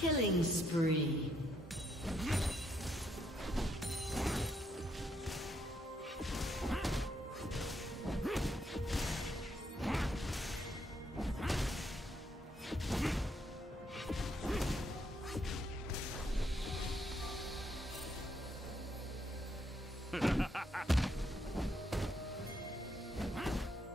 Killing spree.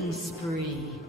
Killing spree.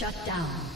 Shut down.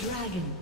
Dragon.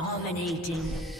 Dominating.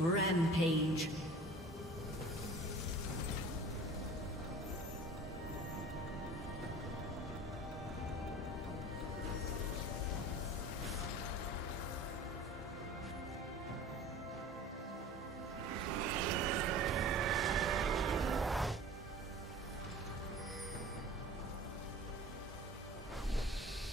Rampage.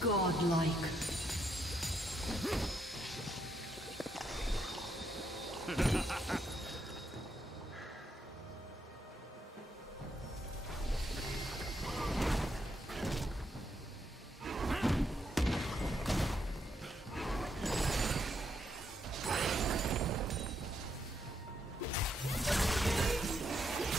Godlike.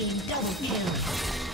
Team double kill.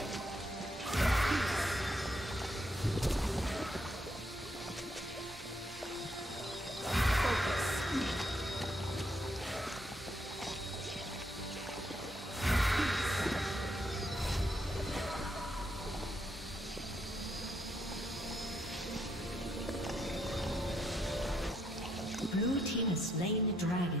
Slain the dragon.